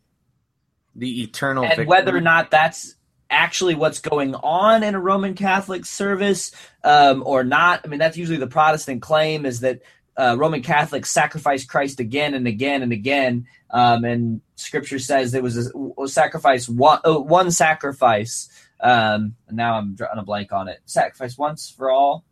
the eternal and victory. whether or not that's actually what's going on in a Roman Catholic service um, or not. I mean, that's usually the Protestant claim is that uh, Roman Catholics sacrifice Christ again and again and again, um, and Scripture says there was a, a sacrifice one uh, one sacrifice. Um, and now I'm drawing a blank on it. Sacrifice once for all.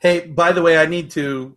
Hey, by the way, I need to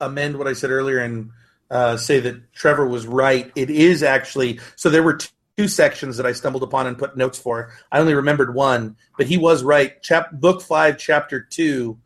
amend what I said earlier and uh, say that Trevor was right. It is actually so. There were two two sections that I stumbled upon and put notes for. I only remembered one, but he was right. Chap- book five, chapter two,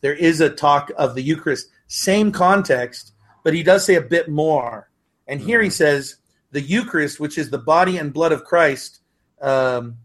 there is a talk of the Eucharist, same context, but he does say a bit more. And here he says, the Eucharist, which is the body and blood of Christ. Um,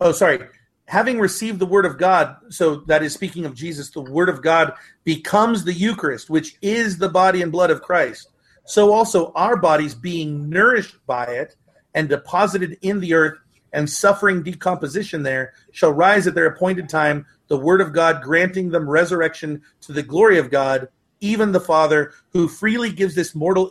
oh, sorry. Having received the Word of God, so that is speaking of Jesus, the Word of God becomes the Eucharist, which is the body and blood of Christ. So also our bodies being nourished by it and deposited in the earth and suffering decomposition there shall rise at their appointed time, the word of God granting them resurrection to the glory of God, even the Father, who freely gives this mortal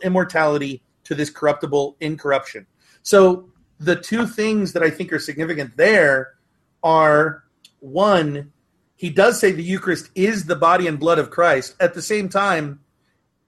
immortality to this corruptible incorruption. So the two things that I think are significant there are one, he does say the Eucharist is the body and blood of Christ. At the same time,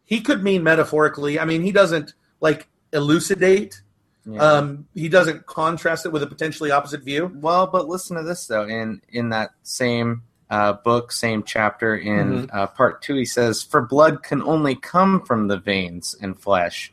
he could mean metaphorically. I mean, he doesn't like elucidate yeah. Um, he doesn't contrast it with a potentially opposite view. Well, but listen to this though. In in that same uh, book, same chapter, in mm-hmm. uh, part two, he says, "For blood can only come from the veins and flesh,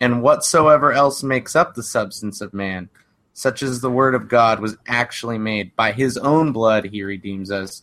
and whatsoever else makes up the substance of man, such as the word of God, was actually made by His own blood. He redeems us,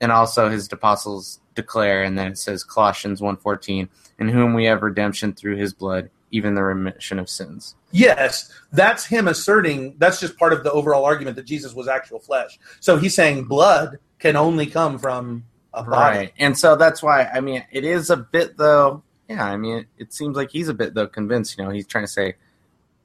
and also His apostles declare." And then it says Colossians 1.14, "In whom we have redemption through His blood." even the remission of sins. Yes, that's him asserting that's just part of the overall argument that Jesus was actual flesh. So he's saying blood can only come from a body. Right. And so that's why I mean it is a bit though yeah, I mean it, it seems like he's a bit though convinced, you know, he's trying to say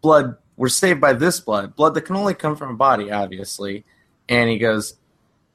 blood we're saved by this blood, blood that can only come from a body, obviously. And he goes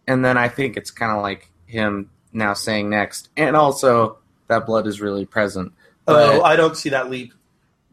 and then I think it's kind of like him now saying next, and also that blood is really present. oh, I don't see that leap.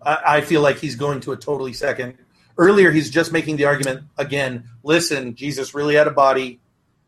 I, I feel like he's going to a totally second. Earlier, he's just making the argument again. Listen, Jesus really had a body,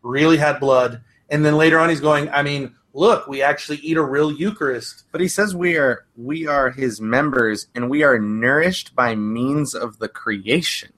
really had blood, and then later on, he's going. I mean, look, we actually eat a real Eucharist. But he says we are we are his members, and we are nourished by means of the creation.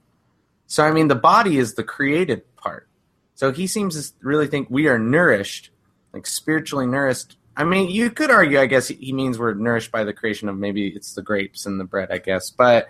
So I mean, the body is the created part. So he seems to really think we are nourished, like spiritually nourished I mean, you could argue, I guess he means we're nourished by the creation of maybe it's the grapes and the bread, I guess. But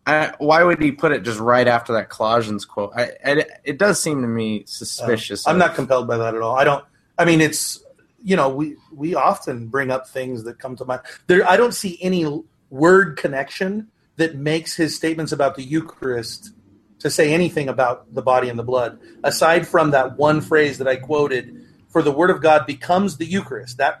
I, why would he put it just right after that Colossians quote? I, I, it does seem to me suspicious. Uh, I'm of, not compelled by that at all. I don't. I mean, it's you know we we often bring up things that come to mind. There, I don't see any word connection that makes his statements about the Eucharist to say anything about the body and the blood, aside from that one phrase that I quoted for the word of God becomes the Eucharist, that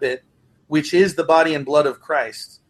bit, which is the body and blood of Christ.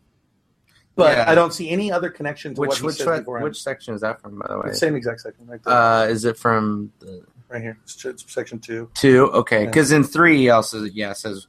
But yeah. I don't see any other connection to which, what he which, said before. Which section is that from, by the way? The same exact section, right there. Uh, is it from the... right here? It's, it's section two. Two, okay. Because in three, he also yeah says,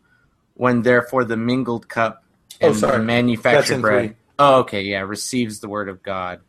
"When therefore the mingled cup oh, and oh, sorry. the manufactured bread." Three. Oh, okay, yeah, receives the word of God.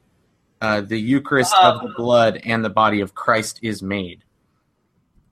Uh, the Eucharist uh, of the blood and the body of Christ is made.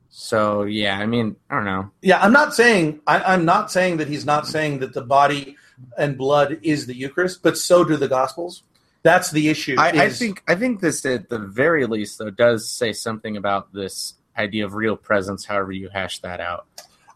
So yeah, I mean, I don't know. Yeah, I'm not saying I, am not saying that he's not saying that the body and blood is the Eucharist, but so do the Gospels. That's the issue. I, is, I think I think this at the very least though does say something about this idea of real presence. However, you hash that out.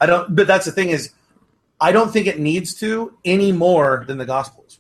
I don't. But that's the thing is, I don't think it needs to any more than the Gospels.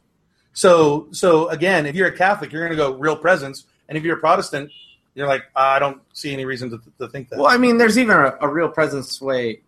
So, so again, if you're a Catholic, you're going to go real presence, and if you're a Protestant, you're like, I don't see any reason to, to think that. Well, I mean, there's even a, a, real presence way.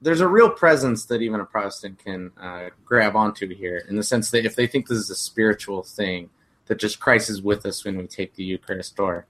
There's a real presence that even a Protestant can uh, grab onto here, in the sense that if they think this is a spiritual thing, that just Christ is with us when we take the Eucharist, or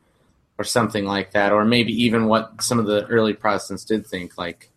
or something like that, or maybe even what some of the early Protestants did think, like.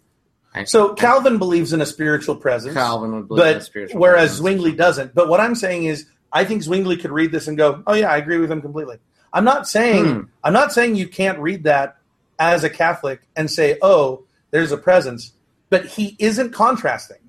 I, so Calvin believes in a spiritual presence. Calvin would believe but, in a spiritual presence. whereas presence. Zwingli doesn't. But what I'm saying is, I think Zwingli could read this and go, "Oh yeah, I agree with him completely." I'm not saying Hmm. I'm not saying you can't read that as a Catholic and say, "Oh, there's a presence," but he isn't contrasting.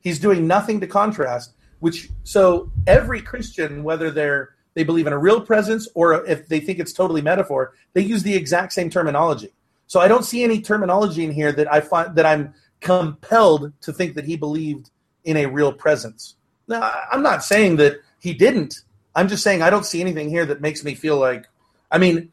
He's doing nothing to contrast. Which so every Christian, whether they're they believe in a real presence or if they think it's totally metaphor, they use the exact same terminology. So I don't see any terminology in here that I find that I'm compelled to think that he believed in a real presence. Now, I'm not saying that he didn't. I'm just saying I don't see anything here that makes me feel like. I mean,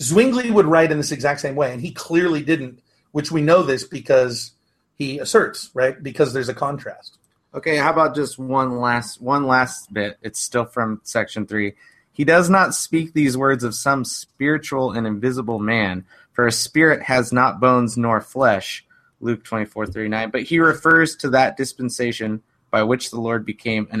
Zwingli would write in this exact same way, and he clearly didn't. Which we know this because he asserts, right? Because there's a contrast. Okay, how about just one last one last bit? It's still from section three. He does not speak these words of some spiritual and invisible man, for a spirit has not bones nor flesh. Luke twenty four thirty nine. But he refers to that dispensation by which the Lord became an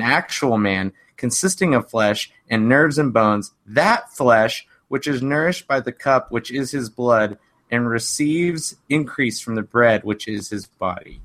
actual man, consisting of flesh and nerves and bones, that flesh which is nourished by the cup which is his blood, and receives increase from the bread which is his body.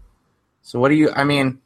So what do you I mean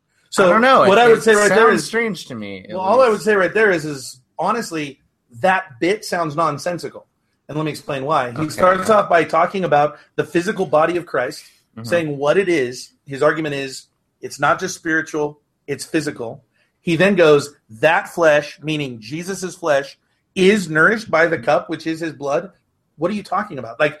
So I don't know. What It- I would say right there is strange to me. Well, all I would say right there is, is honestly, that bit sounds nonsensical. And let me explain why. He Okay. starts off by talking about the physical body of Christ, Mhm. saying what it is. His argument is it's not just spiritual, it's physical. He then goes, that flesh, meaning Jesus' flesh, is nourished by the cup, which is his blood. What are you talking about? Like,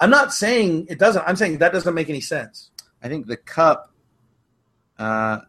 I'm not saying it doesn't. I'm saying that doesn't make any sense. I think the cup. Uh,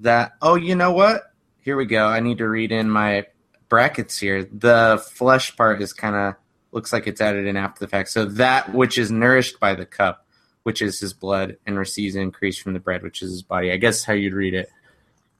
that. Oh, you know what? Here we go. I need to read in my brackets here. The flesh part is kind of looks like it's added in after the fact. So that which is nourished by the cup, which is his blood, and receives increase from the bread, which is his body. I guess how you'd read it.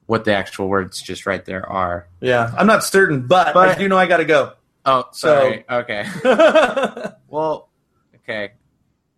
What the actual words just right there are. Yeah, I'm not certain, but, I But- do know I got to go. Oh, So- sorry. okay. Well, okay.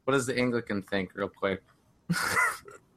What does the Anglican think, real quick?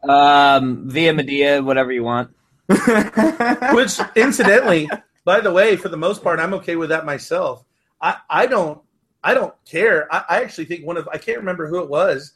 Um, Via Media, whatever you want. Which, incidentally, by the way, for the most part, I'm okay with that myself. I, I don't I don't care. I, I actually think one of I can't remember who it was.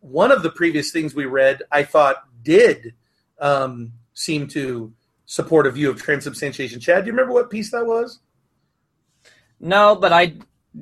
One of the previous things we read, I thought did um, seem to support a view of transubstantiation. Chad, do you remember what piece that was? No, but I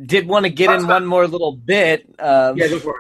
did want to get in one more little bit. Um, go for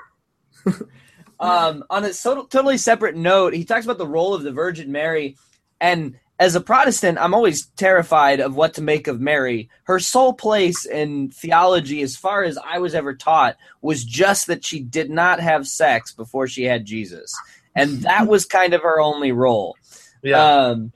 it. um, on a so, totally separate note, he talks about the role of the Virgin Mary. And as a Protestant, I'm always terrified of what to make of Mary. Her sole place in theology, as far as I was ever taught, was just that she did not have sex before she had Jesus. And that was kind of her only role. Yeah, Um,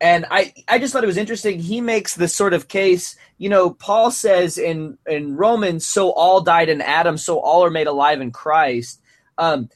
and I, I just thought it was interesting. He makes this sort of case. You know, Paul says in in Romans, "So all died in Adam, so all are made alive in Christ." Um,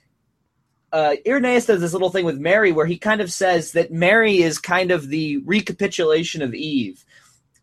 uh, Irenaeus does this little thing with Mary, where he kind of says that Mary is kind of the recapitulation of Eve,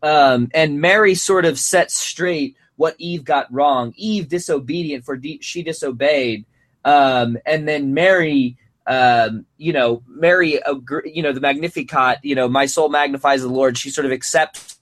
um, and Mary sort of sets straight what Eve got wrong. Eve disobedient for de- she disobeyed, um, and then Mary um, you know, Mary, agr- you know, the Magnificat, you know, my soul magnifies the Lord. She sort of accepts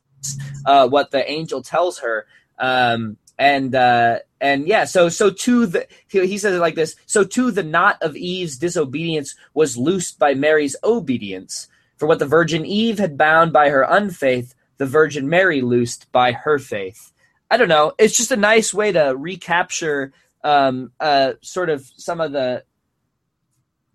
uh, what the angel tells her. Um, and uh, and yeah, so so to the he, says it like this. So to the knot of Eve's disobedience was loosed by Mary's obedience. For what the Virgin Eve had bound by her unfaith, the Virgin Mary loosed by her faith. I don't know. It's just a nice way to recapture um, uh, sort of some of the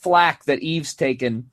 flack that Eve's taken.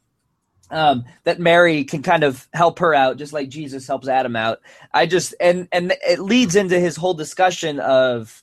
Um, that Mary can kind of help her out, just like Jesus helps Adam out. I just and and it leads into his whole discussion of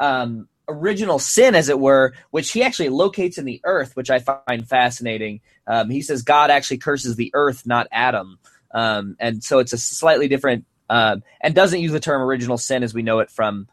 um, original sin, as it were, which he actually locates in the earth, which I find fascinating. Um, he says God actually curses the earth, not Adam, um, and so it's a slightly different um, and doesn't use the term original sin as we know it from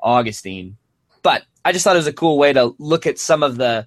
Augustine. But I just thought it was a cool way to look at some of the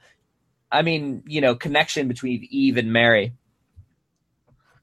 I mean, you know, connection between Eve and Mary.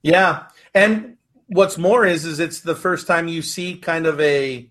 Yeah, and what's more is is it's the first time you see kind of a,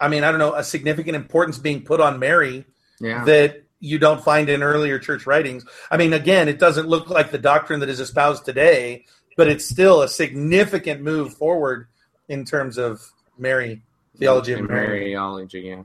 I mean, I don't know, a significant importance being put on Mary Yeah. that you don't find in earlier church writings. I mean, again, it doesn't look like the doctrine that is espoused today, but it's still a significant move forward in terms of Mary theology of Mary. Mariology, yeah.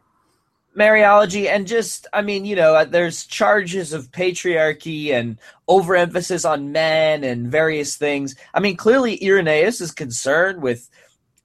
Mariology and just, I mean, you know, uh, there's charges of patriarchy and overemphasis on men and various things. I mean, clearly Irenaeus is concerned with,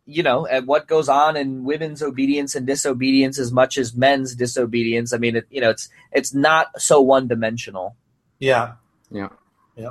you know, at what goes on in women's obedience and disobedience as much as men's disobedience. I mean, it, you know, it's it's not so one dimensional. Yeah. Yeah. Yeah.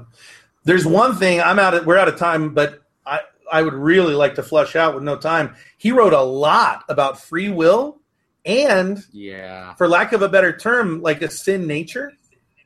There's one thing I'm out of we're out of time, but I I would really like to flesh out with no time. He wrote a lot about free will and Yeah. for lack of a better term, like a sin nature.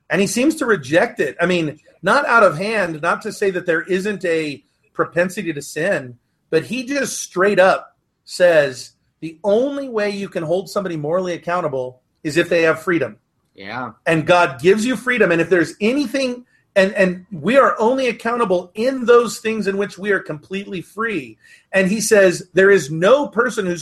And he seems to reject it. I mean, not out of hand, not to say that there isn't a propensity to sin, but he just straight up says the only way you can hold somebody morally accountable is if they have freedom. Yeah. And God gives you freedom. And if there's anything, and, and we are only accountable in those things in which we are completely free. And he says, there is no person who's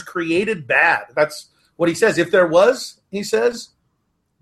created bad. That's what he says. If there was, he says,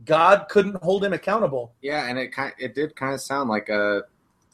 God couldn't hold him accountable. Yeah, and it kind it did kind of sound like a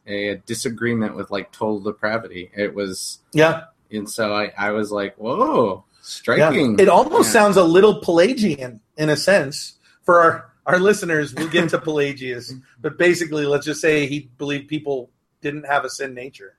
a disagreement with like total depravity. It was Yeah. and so I, I was like, whoa, yeah. striking. It almost Yeah. sounds a little Pelagian in a sense. For our, our listeners, we'll get to Pelagius. But basically, let's just say he believed people didn't have a sin nature.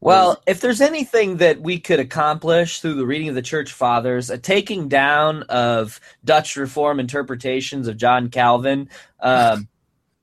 Well, if there's anything that we could accomplish through the reading of the church fathers, a taking down of Dutch Reform interpretations of John Calvin, um,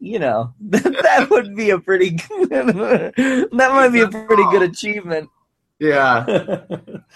you know, that would be a pretty that might be a pretty good achievement. yeah,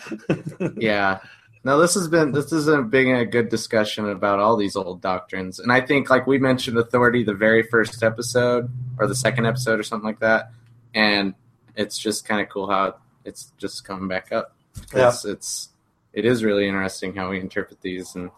yeah. Now this has been this has been a good discussion about all these old doctrines, and I think like we mentioned authority the very first episode or the second episode or something like that, and it's just kind of cool how it's just coming back up. It's, it's it is really interesting how we interpret these and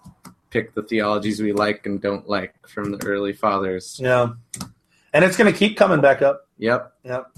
pick the theologies we like and don't like from the early fathers. Yeah. And it's going to keep coming back up. Yep. Yep.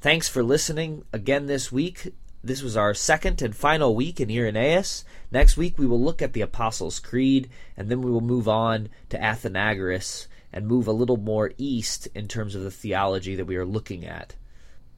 Thanks for listening again this week. This was our second and final week in Irenaeus. Next week we will look at the Apostles' Creed, and then we will move on to Athenagoras and move a little more east in terms of the theology that we are looking at.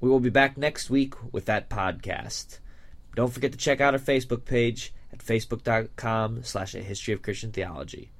We will be back next week with that podcast. Don't forget to check out our Facebook page at facebook.com slash a history of Christian theology.